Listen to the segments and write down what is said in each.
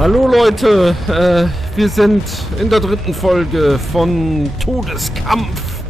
Hallo Leute, äh, wir sind in der dritten Folge von Todeskampf.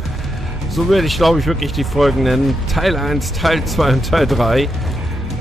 So werde ich glaube ich wirklich die Folgen nennen. Teil 1, Teil 2 und Teil 3.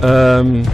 Ähm,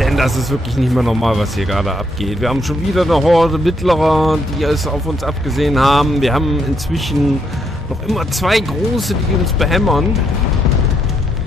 denn das ist wirklich nicht mehr normal, was hier gerade abgeht. Wir haben schon wieder eine Horde Mittlerer, die es auf uns abgesehen haben. Wir haben inzwischen noch immer zwei große, die uns behämmern.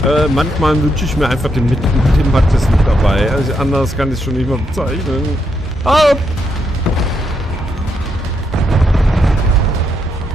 Äh, manchmal wünsche ich mir einfach den, mit den Mattes nicht dabei. Also anders kann ich es schon nicht mehr bezeichnen. Ab!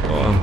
Oh.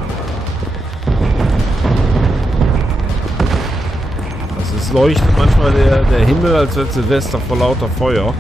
Also es leuchtet manchmal der, der Himmel als wäre Silvester vor lauter Feuer.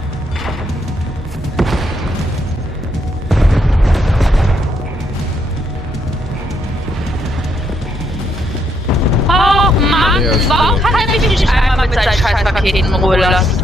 Oh Mann, warum kann er mich nicht einmal mit seinen Scheißraketen in Ruhe lassen?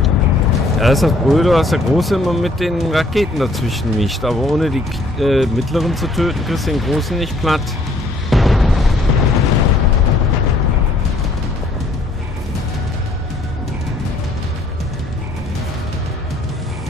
Ja, das ist das Blöde, dass der Große immer mit den Raketen dazwischen mischt. Aber ohne die äh, Mittleren zu töten, kriegst du den Großen nicht platt.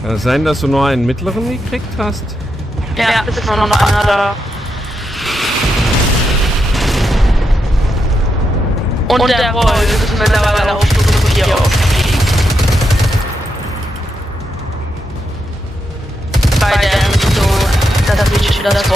Kann es sein, dass du nur einen Mittleren gekriegt hast? Ja, ist immer noch einer da. Und, der Wolf ist mittlerweile auf Stufe 4 aufgestiegen. Mädchen das.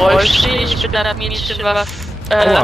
Weil ich nicht bin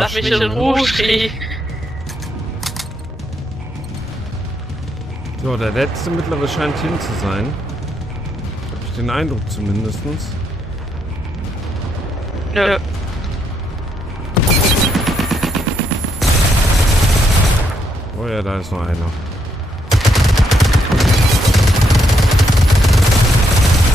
das Mädchen steht. Ruhe. So, der letzte Mittlere scheint hin zu sein. Den Eindruck zumindestens. Nö. Oh ja, da ist noch einer.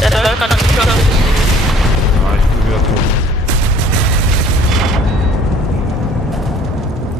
Der läuft gerade nicht auf. Ah, ich bin wieder tot.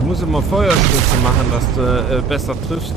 Du musst immer Feuerschüsse machen, dass du äh, besser triffst.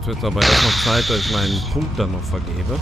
Jetzt wird aber erst noch Zeit, dass ich meinen Punkt dann noch vergebe.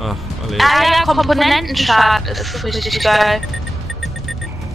Ach, alle. Ah ja, Komponentenschaden ist richtig geil.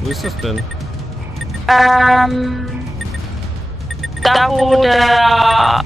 Wo ist das denn? Ähm. Da wo der.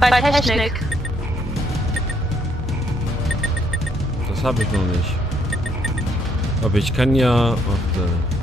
Bei Technik. Das habe ich noch nicht. Aber ich kann ja. Warte.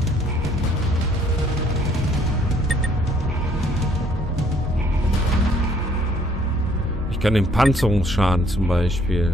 Kann den Panzerungsschaden zum Beispiel.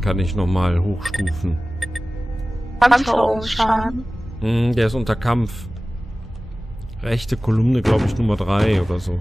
Kann ich nochmal hochstufen. Panzerungsschaden. Hm, der ist unter Kampf. Rechte Kolumne, glaube ich, Nummer 3 oder so.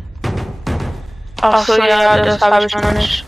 Achso, ja, das habe ich noch nicht.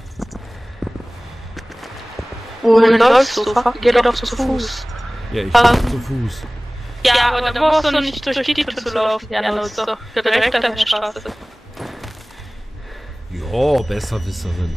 Wohin läufst du? Geh doch zu Fuß. Ja, ich Ähm. bin zu Fuß. Ja, aber dann brauchst du nicht durch die Tiefe zu laufen. Ja, das ist doch direkt an der Straße. Ja, Besserwisserin.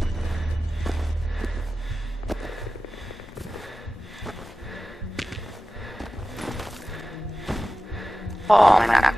Oh, mein Nacken.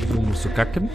Wieso musst du kacken?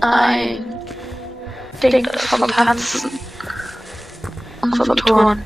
Ein Ding vom Tanzen. Und vom Turnen.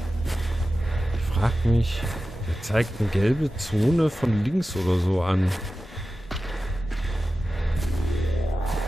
Ich frag mich, der zeigt eine gelbe Zone von links oder so an.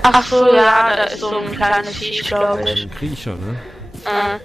Ach so, ja, da ist so ein kleines Viech, glaube ich. Ein Kriecher, ne? Mhm.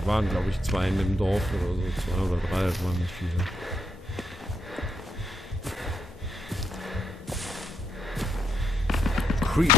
Da waren, glaube ich, zwei in dem Dorf oder so. Zwei oder drei, das waren nicht viele. Creep.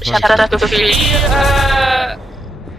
Ich hatte das Gefühl,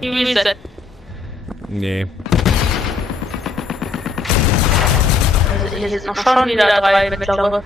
äh, Reset. Nee. Hier sind noch schon wieder drei mittlere.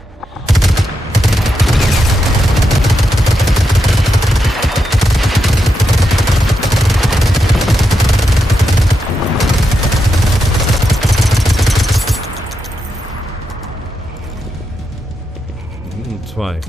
sind zwei.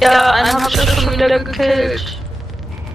Ja, einen hab ich ja schon wieder gekillt.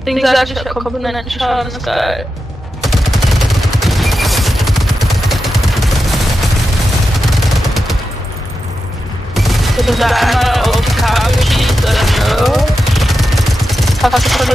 Deswegen sag ich, der Komponentenschaden ist geil. Wenn du da einmal auf die Kabel schießt, dann ne? Hast du schon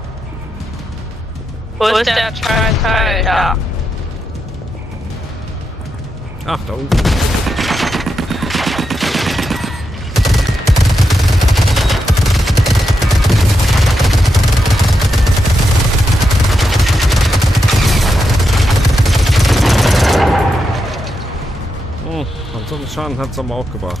1000 Schaden hat es aber auch gebracht.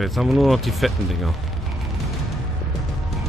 Jetzt haben wir nur noch die fetten Dinger.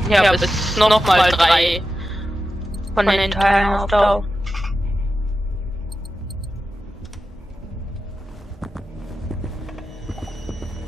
Ja, ja bis noch, noch mal drei von, von den, den Teilen auf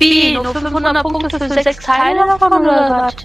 Wie? Nur 500 Punkte für sechs Teile davon oder was?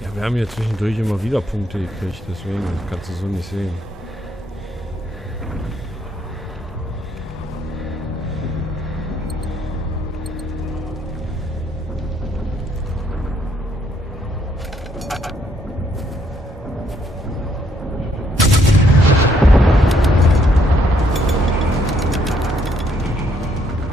Ja, wir haben ja zwischendurch immer wieder Punkte gekriegt, deswegen kannst du so nicht sehen.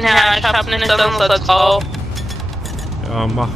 Ja, ich hab anderes als Rauch. Ja, mach.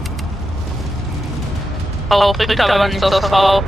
Rauch kriegt aber nichts aus Rauch.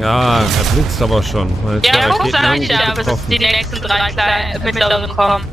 Ja, er blitzt aber schon. weil zwei Ja, guck sag ich ja, bis die nächsten drei kleinen mittleren kommen.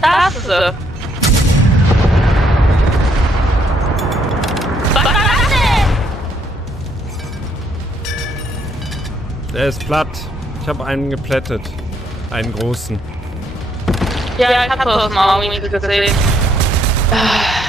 Da ist sie. Der ist platt. Ich habe einen geplättet. Einen großen. Ja, ich hab das mal irgendwie gesehen.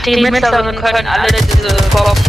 Die Mittleren können alle diese Box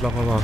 mittlerer war.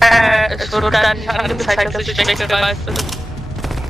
Äh, es wurde dann nicht angezeigt, dass ich schlecht gereist bin.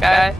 Geil.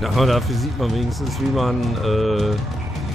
Ja, aber dafür sieht man wenigstens, wie man äh,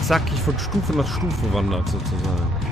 zackig von Stufe nach Stufe wandert, sozusagen.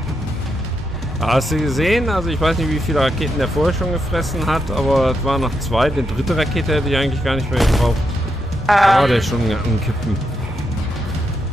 Hast du gesehen? Also ich weiß nicht, wie viele Raketen der vorher schon gefressen hat, aber es war nach zwei. Die dritte Rakete hätte ich eigentlich gar nicht mehr gebraucht. Da war der Ähm, schon am Kippen.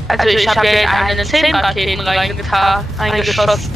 also ich habe ja in eine 10 Raketen reingetan, eingeschossen.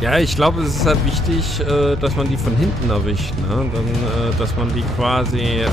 Ja, ich glaube, es ist halt wichtig, äh, dass man die von hinten erwischt. Ne? Dann, äh, dass man die quasi, ähm,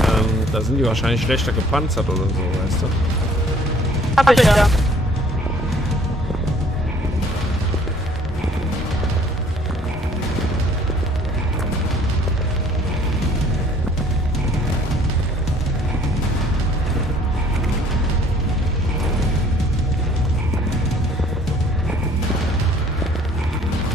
da sind die wahrscheinlich schlechter gepanzert oder so, weißt du? Hab ich ja.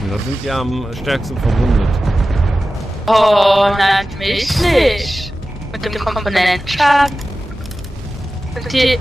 Beschießen. Da sind die am stärksten verwundet. Oh, nein, mich nicht. Mit dem Komponentenschaden. Sind die.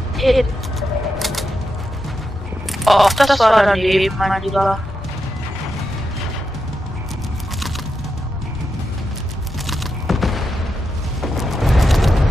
Oh, das war daneben, mein Lieber.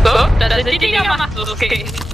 So, da sind die Dinger machtlos gegen.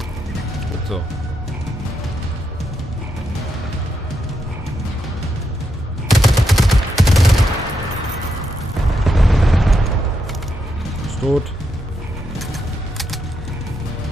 Tot.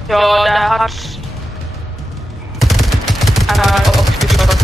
Ja, der hat. Einer aufgeschossen.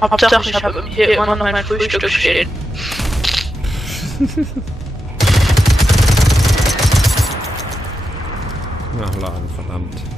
Hauptsache, ich habe hier immer noch mein Frühstück stehen. Nachladen, verdammt.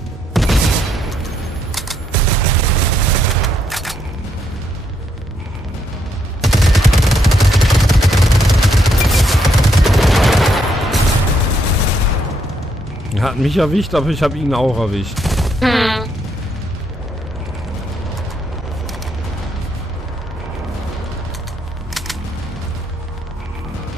Er hat mich erwischt, aber ich habe ihn auch erwischt.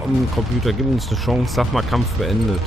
Komm, Computer, gib uns eine Chance. Sag mal, Kampf beendet.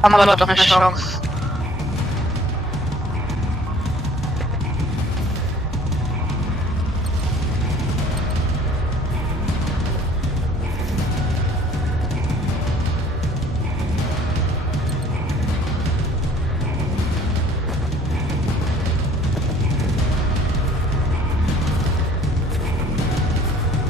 Haben wir doch eine Chance.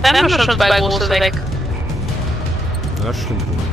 Wir haben doch schon zwei große weg. Ja, stimmt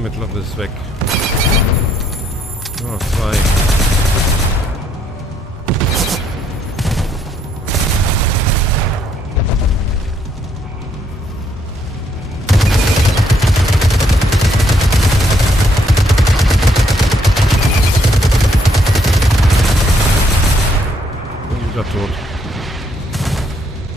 mittlere ist weg. Noch zwei.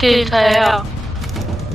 Hier hinterher.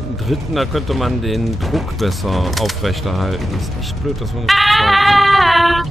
Im dritten, da könnte man den Druck besser aufrechterhalten. Das ist echt blöd, dass man nicht Ah!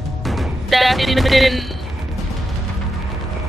Der hat ihn mit den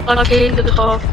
Raketen getroffen.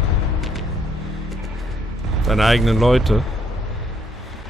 Deine eigenen Leute.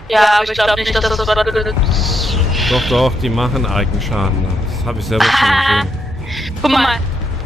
Ja, aber ich glaube nicht, dass das was benutzt. Doch, doch, die machen Eigenschaden. Das habe ich selber schon Ah. gesehen. Guck mal,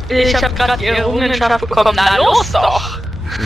ich habe gerade die Errungenschaft bekommen. Na los doch!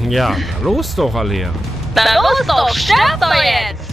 Ja, na los doch, Alea. Na los doch! Sterb doch jetzt!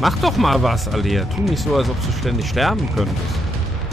Mach doch mal was, Alea. Tu nicht so, als ob du ständig sterben könntest.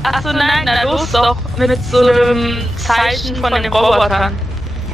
Achso, nein, na los doch! Mit so einem Zeichen von den Robotern.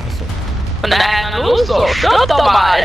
Achso. Und dann, na los doch! Stirb doch mal!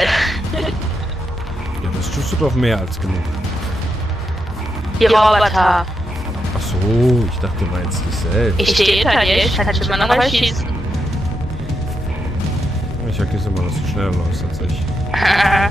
Ja, das tust du doch mehr als genug. Die Roboter. Ach so, ich dachte, du meinst dich selbst. Ich stehe hinter dir, ich kann dich immer noch erschießen dass du schneller läufst tatsächlich. Ah.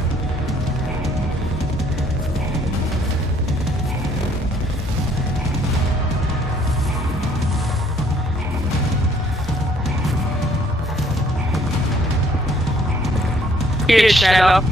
Viel schneller.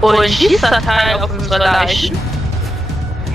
Und schießt der Teil auf unsere Leichen?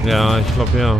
Ja, ich glaube ja.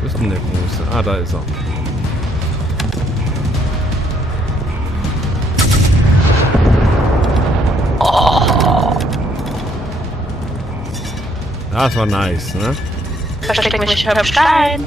Wo ist denn der Große? Ah, da ist er. Das war nice, ne? Versteck mich am Stein.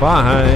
Vorbei.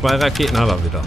Zwei Raketen hat er wieder.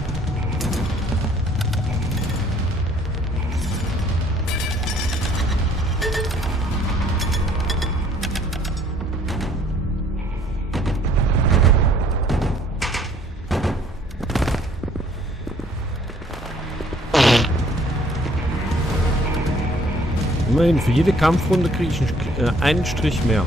Immerhin, für jede Kampfrunde kriege ich einen, äh, einen Strich mehr.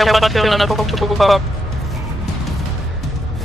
Ich habe gerade 400 Punkte bekommen.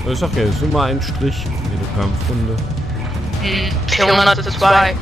Ich sag ja, es ist immer ein Strich jede Kampfrunde. Hm, 402.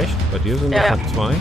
Echt? Bei dir sind Ja. es zwei?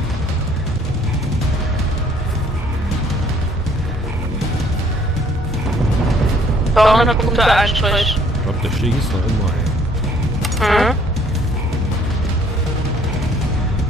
Ja. 200 Punkte Einstrich. Ich glaube, der Stich ist noch immer, ey. Mhm.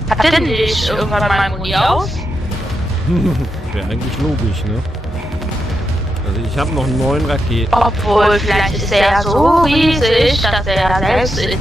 Hat denn nicht irgendwann mal Muni aus? Wäre eigentlich logisch, ne? Also ich habe noch neun Raketen. Obwohl, vielleicht ist er ja so riesig, dass er selbst in,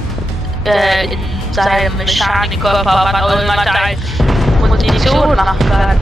äh, in seinem Mechanikkörper was auch immer da Munition machen kann.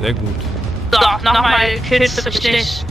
Sehr gut. So, nochmal killst du mich nicht.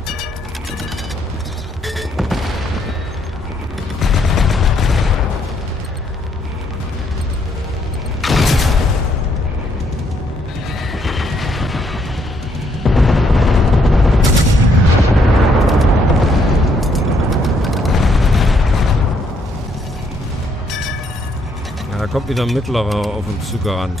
Ein mittlerer auf uns zugerannt.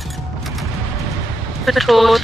Bitte tot.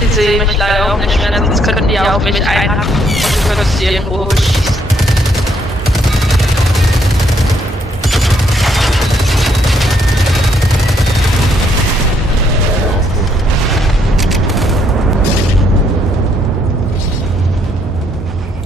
Die sehen mich leider auch nicht mehr, sonst könnten die auf mich einhacken und du könntest sie irgendwo schießen.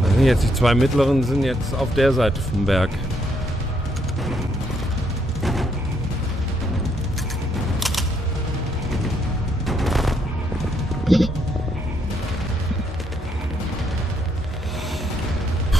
Da sind jetzt die zwei mittleren sind jetzt auf der Seite vom Berg.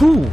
Puh.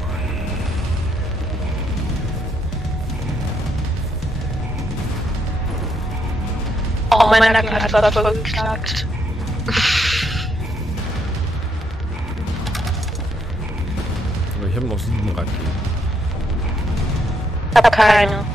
Oh, mein Nacken hat gerade voll geknackt. Aber ich habe noch sieben Raketen. Ich hab keine.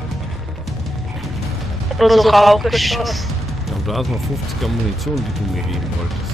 Ich hab nur so Rauchgeschoss. Ja, und da ist noch 50er Munition, die du mir geben wolltest.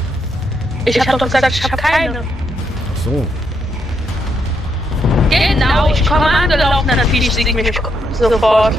Ich hab doch gesagt, ich hab keine. Ach so. Genau, ich komme angelaufen, natürlich sieht mich sofort.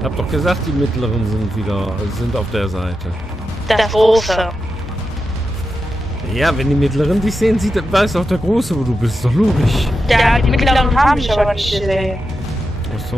Ich hab doch gesagt, die mittleren sind wieder sind auf der Seite. Der Große. Ja, wenn die mittleren dich sehen, sieht, weiß auch der Große, wo du bist. Doch logisch. Der, die mittleren haben mich aber nicht gesehen. Ach so.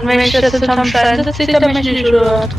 Und wenn ich jetzt hinterm Stein sitze, sieht er mich nicht gehört.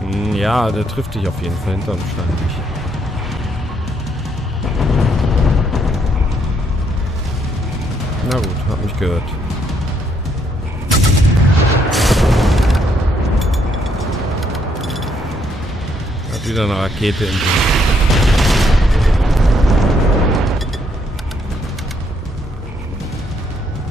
Hm, Ja, der trifft dich auf jeden Fall hinterm Stein nicht. Gehört. Hat wieder eine Rakete im Bild.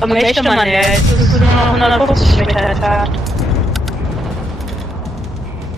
Aber möchte man ja jetzt. Das ist nur noch 150 Meter entfernt.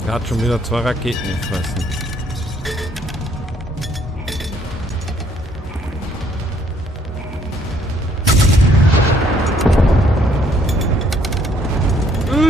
Er hat schon wieder zwei Raketen gefressen.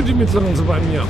Äh, Die mittleren sind bei mir.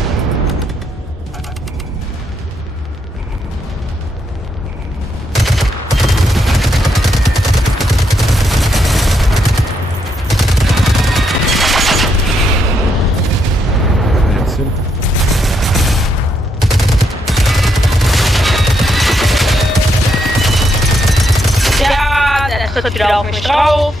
Jetzt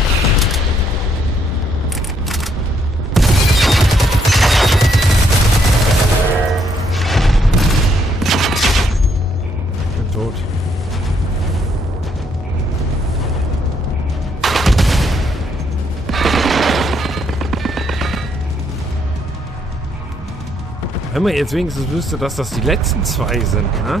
Wenn man jetzt wenigstens wüsste, dass das die letzten zwei sind, ne?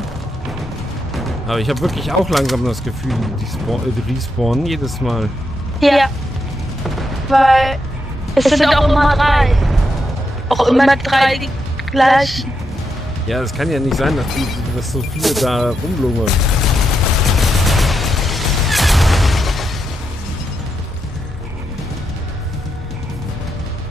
Aber ich habe wirklich auch langsam das Gefühl, die, spawn, äh, die respawnen jedes Mal. Ja. Weil es sind auch immer drei. Auch immer drei die gleichen. Ja, es kann ja nicht sein, dass, die, dass so viele da rumlungern.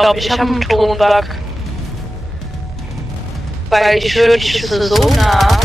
Glaube, ich habe einen Tonbug. Weil ich höre die Schüsse so nah,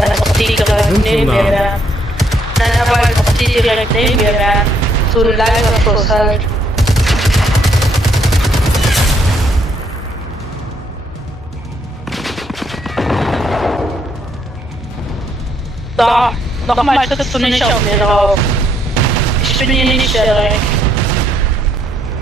als ob die direkt neben mir wären. Nein, aber als ob die direkt neben mir wären. So ein Laserfluss halt. Da, nochmal trittst du nicht auf mir drauf. Ich bin hier nicht direkt.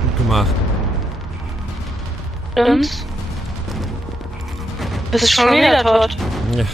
Gut gemacht. Und? Bist schon wieder tot. Ja.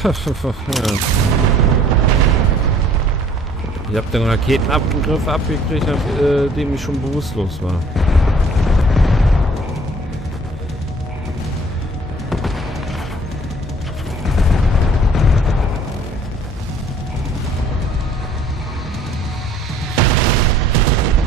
Ich habe den Raketenabgriff abgekriegt, nachdem ich schon bewusstlos war.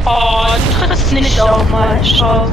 Oh, du trittst nicht auf meinen Schau.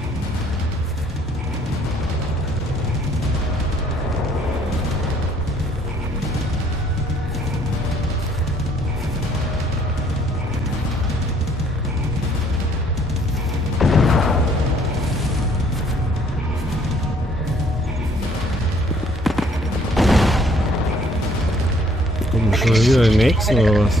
Kommen schon wieder den nächsten oder was?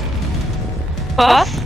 Was?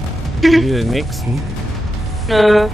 Den nächsten? Nö.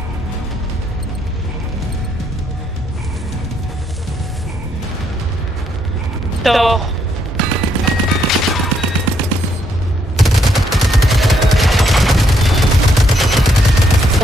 Doch.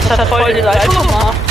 Das hat voll die Seite gemacht.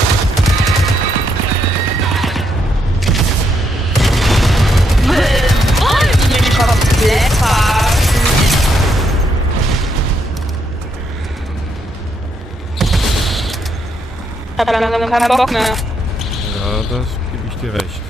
Hab langsam keinen Bock mehr. Ja, das gebe ich dir recht.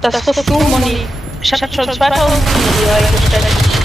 Das ist du, Moni. Ich hab schon 2000 Moni reingesteckt.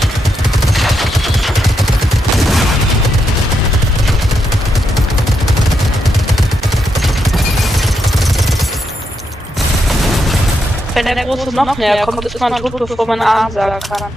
Wenn der Große noch näher kommt, ist man tot, bevor man Arm sagen kann.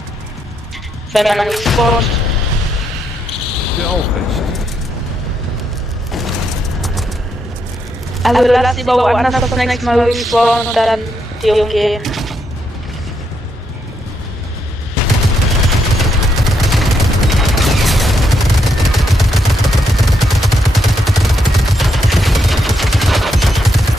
Wenn man nicht spawnt. Dir auch recht. Also lass lieber woanders das nächste Mal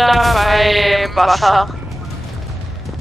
Da bei Wasser.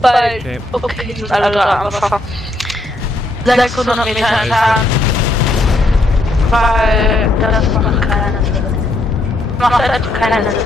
Weil, Okay. okay, die sind alle da am Wasser. 600 Meter entfernt. Weil das macht keinen Sinn. Macht einfach keinen Sinn.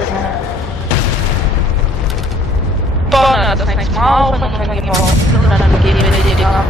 Bonner, das fängt mal auf und dann gehen wir auf. Und dann gehen wir die Dinger.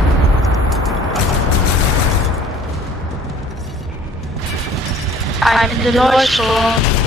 Ein in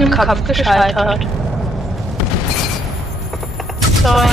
Im Kampf gescheitert. Sorry.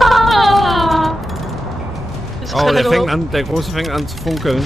Ah! Das Oh, der so- fängt an, der Große fängt an zu funkeln.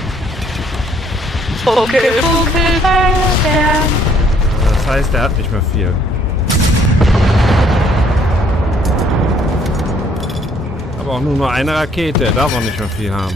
Funkel, funkel. Das heißt, der hat nicht mehr viel. Aber auch nur nur eine Rakete, er darf auch nicht mehr viel haben.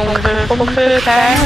Feuerstern.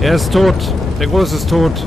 Er ist tot. Der Große ist tot.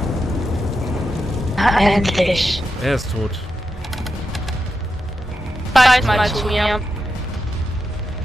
Na, endlich. Er ist tot. Bald mal zu mir.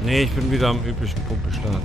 Nee, ich bin wieder am üblichen Punkt gestartet.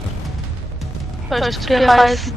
Soll ich dir reißen?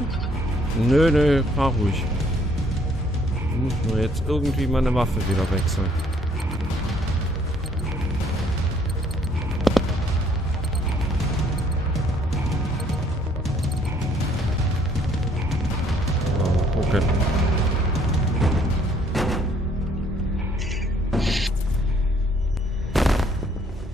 Nö, nö, fahr ruhig. Ich muss nur jetzt irgendwie meine Waffe wieder wechseln.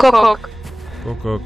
Guck, guck.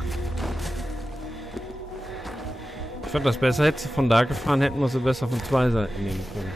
Ich fand das besser, hätte sie von da gefahren, hätten wir sie besser von zwei Seiten nehmen können.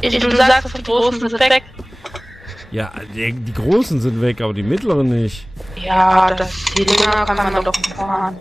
Ich, du sagst, die Großen sind weg. Ja, die, die großen sind weg, aber die mittleren nicht. Ja, das, die Dinger kann man doch fahren.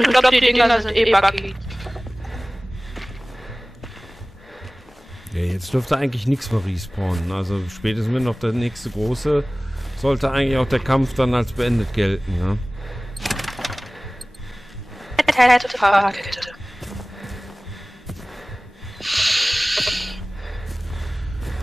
Ich glaube, die Dinger sind eh buggy. Jetzt dürfte eigentlich nichts mehr respawnen. Also spätestens wenn noch der nächste große, sollte eigentlich auch der Kampf dann als beendet gelten, Fahrradkette.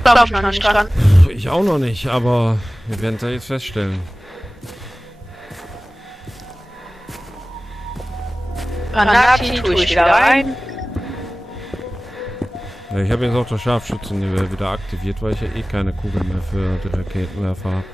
Glaube ich noch nicht dran. Ich auch noch nicht, aber wir werden es ja jetzt feststellen. Granati tue ich wieder rein. Ja, ich habe jetzt auch das Scharfschützengewehr wieder aktiviert, weil ich ja eh keine Kugeln mehr für die Raketenwerfer habe.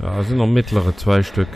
Ja, sind noch mittlere, zwei Stück.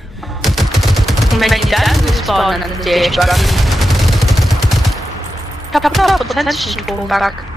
Und wenn die dann respawnen, dann buggy. Ich hab 100% Sprungbug. Ich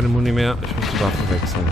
keine Muni mehr, ich muss die Waffe wechseln.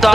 So,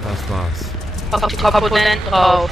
Das war's. auf die Komponenten drauf.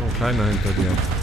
Ein kleiner hinter dir.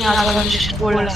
Dinger sollen mich wohl.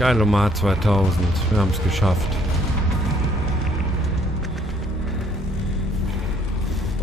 Geil, Omar 2000. Wir haben es geschafft.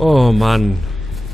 Oh Mann.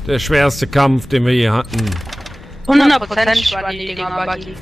Der schwerste Kampf, den wir je hatten. 100% waren die Dinger buggy.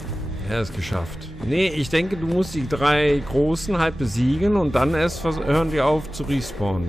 Er ist geschafft. Nee, ich denke, du musst die drei Großen halt besiegen und dann erst hören die auf zu respawnen.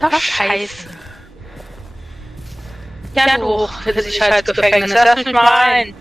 Ach, scheiße. Ja, du, für Sicherheitsgefängnis. Lass mich mal rein.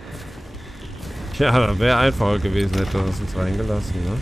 Ja, das wäre einfacher gewesen, hätte er uns reingelassen, ne?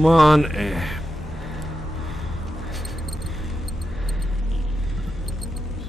Mann, ey.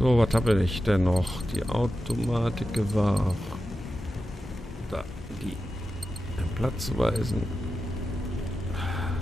So, was habe ich denn noch? Die Automatik war da die Platz weisen.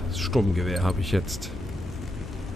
Das Sturmgewehr habe ich jetzt.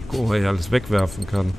Guck mal, ich alles wegwerfen kann.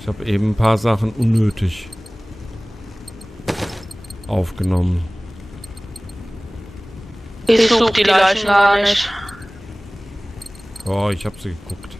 Ich habe eben ein paar Sachen unnötig aufgenommen. Ich such die Leichen gar nicht. Oh, ich habe sie geguckt.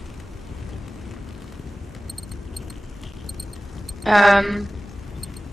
Ähm.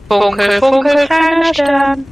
Funkel, funkel, kleiner Stern.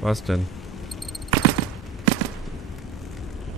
Was denn?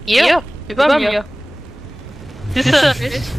Hier, über mir. Siehst du nicht?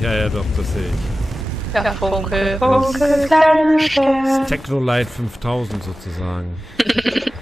Ja, ja, doch, das sehe ich. Ja, funkel, funkel, kleiner Stern. Technolight 5000 sozusagen.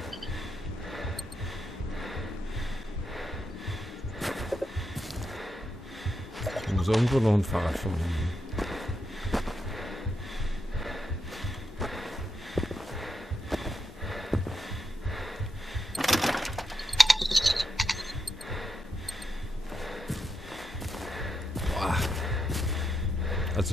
Ich muss irgendwo noch ein Fahrrad von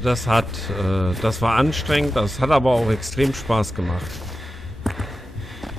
das hat, äh, das war anstrengend, das hat aber auch extrem Spaß gemacht.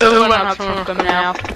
Irgendwann nur noch genervt.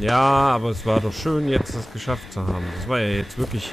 Ja, aber es war doch schön, jetzt das geschafft zu haben. Das war ja jetzt wirklich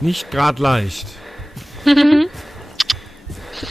nicht gerade leicht.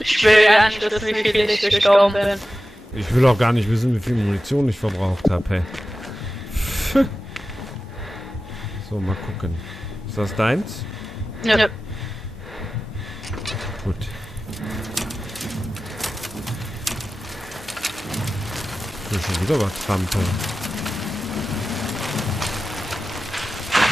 Ich will ja nicht wissen, wie viel ich gestorben bin. Ich will auch gar nicht wissen, wie viel Munition ich verbraucht habe. Hey. so, mal gucken. Ist das deins? Ja. Gut. Ich will schon wieder was trampeln.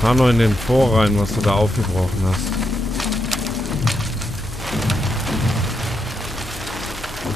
Fahr noch in den Vor rein, was du da aufgebrochen hast.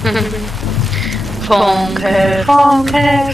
Funkel,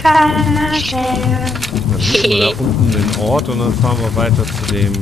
kleiner Stern. Dann wir da unten den Ort und dann fahren wir weiter zu dem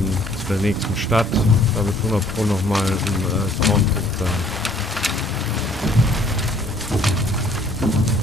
der nächsten Stadt. Da wird 100 Pro nochmal ein äh, Spawnpunkt sein.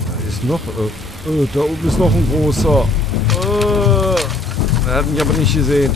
Da ist noch. Äh, äh, da oben ist noch ein großer. Äh, er hat mich aber nicht gesehen.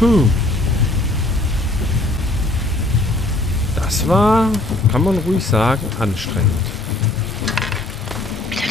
Puh. Das war, kann man ruhig sagen, anstrengend.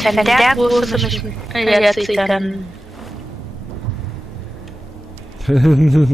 Wenn der Große mich jetzt sieht, dann...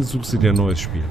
Suchst du dir ein neues Spiel.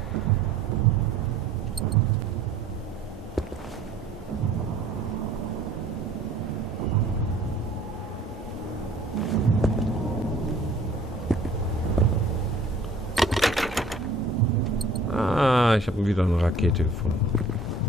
Ah, ich habe wieder eine Rakete gefunden.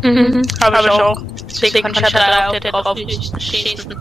Mhm, habe ich auch. Deswegen konnte ich da auf der drauf schießen.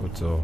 Gut so.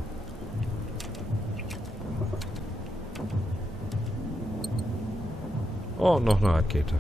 Oh, noch eine Rakete.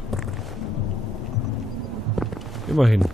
Immerhin.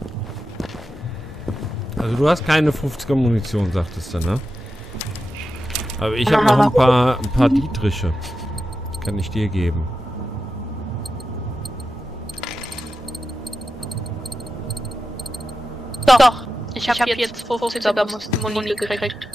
Also du hast keine 50er Munition, sagtest du, ne? Aber ich habe noch ein paar, ein paar Dietriche. Kann ich dir geben. Doch, ich habe hab jetzt 50er Muni gekriegt.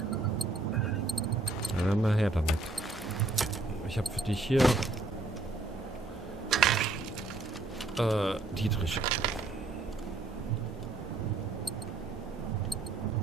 Na, dann mal her damit. Ich habe für dich hier äh, Dietrich.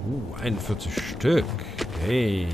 Uh, 41 Stück. Hey,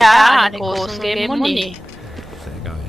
Ja, die Großen geben Muni. sehr geil.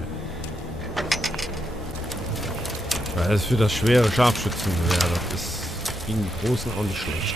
Weil das für das schwere Scharfschützengewehr, das ist gegen die Großen auch nicht schlecht.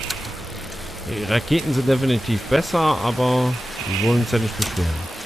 Die Raketen sind definitiv besser, aber wir wollen uns ja nicht beschweren.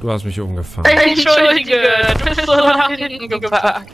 Du hast mich umgefahren. Entschuldige, du bist so nach hinten gepackt.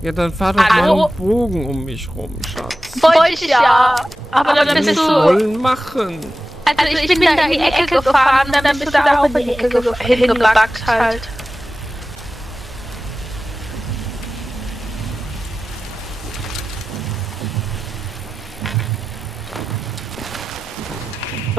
Ja, dann fahr doch Hallo? mal einen Bogen um mich rum, Schatz. Wollte ich ja, aber dann bist Wir du... wollen machen. Also ich bin da in die Ecke gefahren, dann bist du da auch in die Ecke hingebackt halt.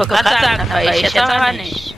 Wollte gerade sagen, aber ich jetzt aber nicht.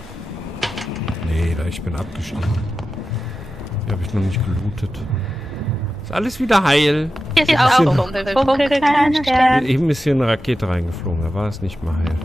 Nee, da ich bin abgestiegen. Hier habe ich noch nicht gelootet. Ist alles wieder heil. Hier ist auch Funkel, Funkel, kleiner Stern. Eben ist hier eine Rakete reingeflogen, da war es nicht mal heil.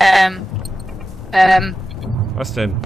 Ähm, ähm, Was denn?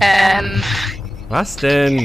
ähm, Was denn?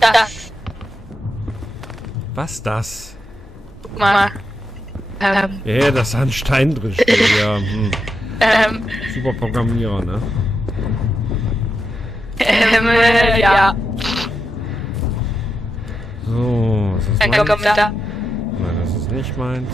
das, Was das? guck mal. Ähm, Ja, dass da ein Stein drin steht. Ja, hm. ähm, super Programmierer, ne? ähm, äh, ja. So, was ist Dann meins? kommt da, Nein, das ist nicht meins.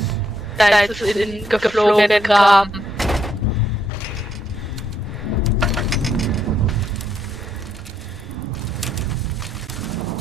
da ist es in den geflogenen Graben.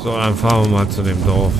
So, dann fahren wir mal zu dem Dorf.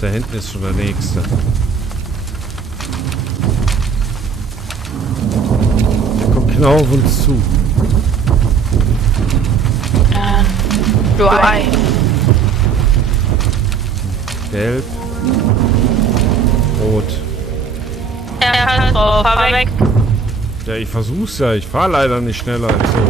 Da hinten ist schon der nächste. Der kommt genau auf uns zu. Du Ei. Gelb. Rot. Ja, drauf, fahr weg. Ja, ich versuch's ja. Ich fahr leider nicht schneller als so.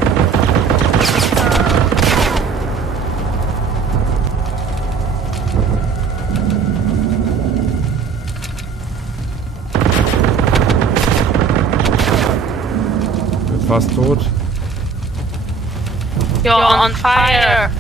On fire.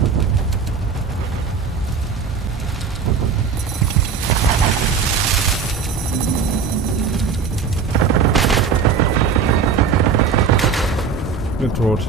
Bin tot.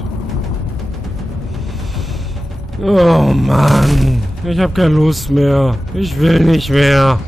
Oh Mann. Ich habe keine Lust mehr. Ich will nicht mehr.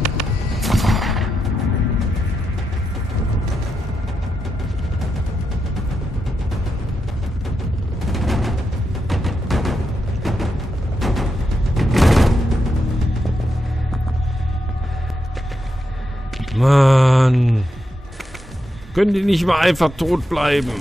Können die nicht mal einfach tot bleiben?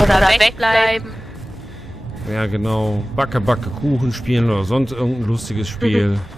Oder wegbleiben. Ja, genau. Backe, Backe, Kuchen spielen oder sonst irgendein lustiges Spiel.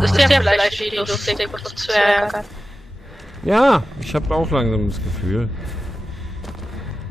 Das ist ja vielleicht viel lustig, uns zu ärgern. Ja, ich habe auch langsam das Gefühl.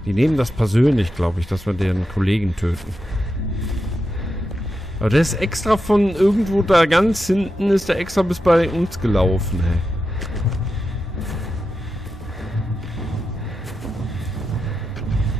Die nehmen das persönlich, glaube ich, dass wir deren Kollegen töten. Aber der ist extra von irgendwo da ganz hinten, ist der extra bis bei uns gelaufen,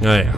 ey. Naja.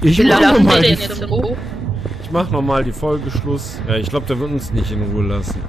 Ich Wie mach nochmal die, ich mach noch mal die Folge Schluss. Ja, ich glaube, der wird uns nicht in Ruhe lassen.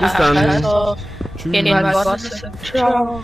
Bis dann. Also, Tschüss. Ciao.